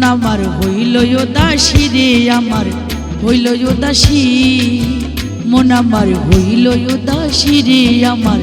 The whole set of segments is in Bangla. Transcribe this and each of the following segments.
মন আমার হইল দাসী রে আমার হইল দাসী মন আমার হইল দাসী রে আমার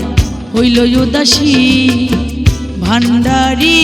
হইল দাসী ভান্ডারী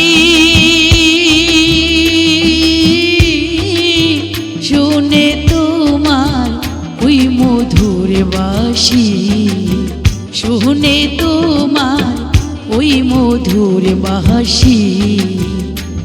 শুনে তোমার ওই মধুর বাসি। শুনে তোমার ওই মধুর বাসি।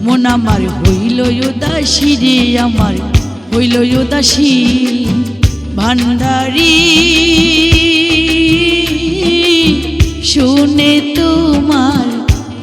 মন আমার হইল দাসী রে আমার, হইল দাসী ভান্ডারী। শুনে তোমার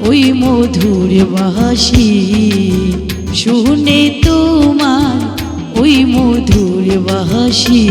ওই মধুর বাসি, শুনে তোমার ওই মধুর বাসি।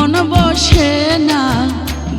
মন বসে না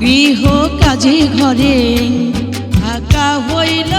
গৃহ কাজে ঘরে থাকা হইল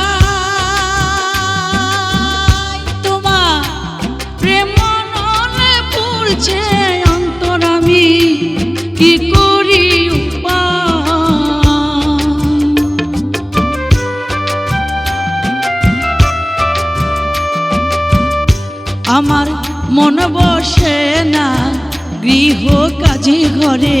কাজে ঘরে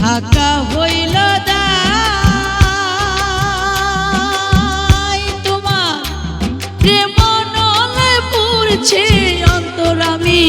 থাকা হইল। তোমার প্রেম নলে পড়ছে অন্তর আমি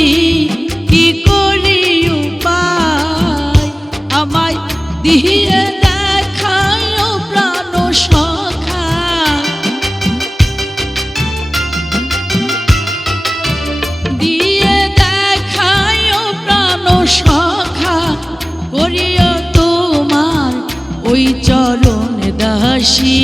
দাসী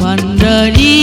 ভান্ডারী।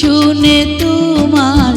শুনে তোমার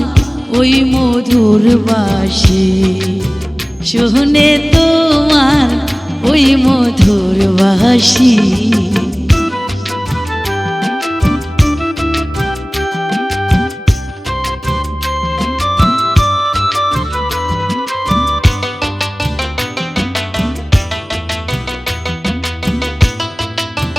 ওই মধুর শুনে তোমার ওই মধুর বাসি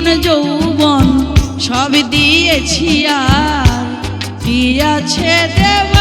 জীবন, যৌবন, সব দিয়েছি আর। কি আছে দেওয়ার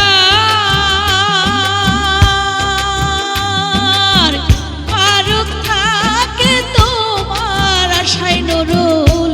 ফারুক থাকে তোমার আশাই নরুল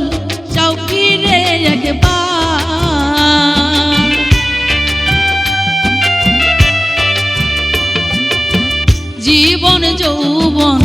চাও ফিরে একবার। জীবন, যৌবন,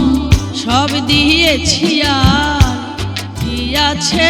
সব দিয়েছি আর। আছে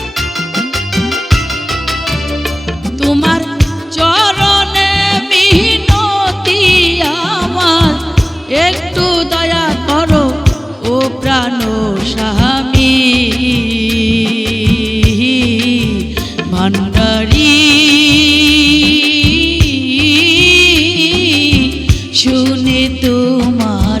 শুনে তোমার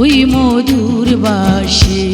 ওই মধুর বাসে।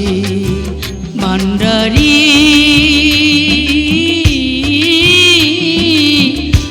ভান্ডারী,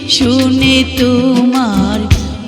শুনে তোমার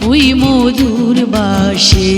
ওই মধুর বাসে।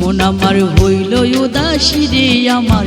মন আমার হইল উদাসী রে, আমার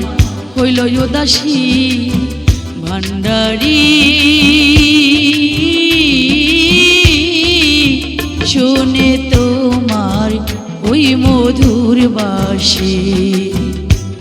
হইল উদাসী। ভান্ডারী, শুনে ওই মধুর বাসে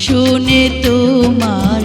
শোনে তোমার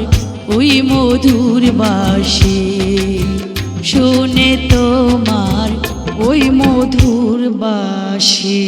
ওই মধুর বাসে শোনে তোমার ওই মধুর বাসে।